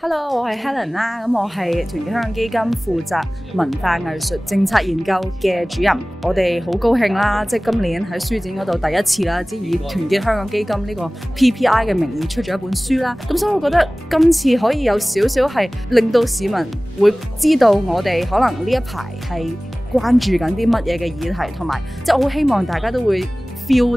Hello，我係 Helen 啦，咁我係團結香港基金負責文化藝術政策研究嘅主任。我哋好高興啦，即係今年喺書展嗰度第一次啦，即以團結香港基金呢個 PPI 嘅名義出咗一本書啦。咁所以我覺得今次可以有少少係令到市民會知道我哋可能呢一排係關注緊啲乜嘢嘅議題，同埋即係我好希望大家都會 feel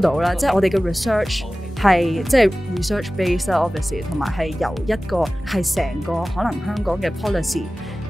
到啦，即係我哋嘅 research。係即係 research base 啦，obviously，同埋係由一個係成個可能香港嘅 policy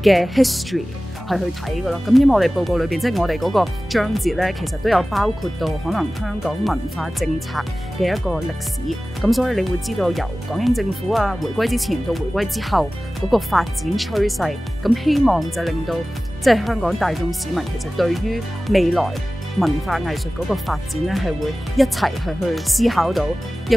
嘅 history 係去睇噶咯。咁因為我哋報告裏邊，即係我哋嗰個章節咧，其實都有包括到可能香港文化政策嘅一個歷史。咁所以你會知道由港英政府啊，回歸之前到回歸之後嗰個發展趨勢。咁希望就令到即係香港大眾市民其實對於未來文化藝術嗰個發展咧，係會一齊去去思考到一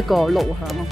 個路向咯。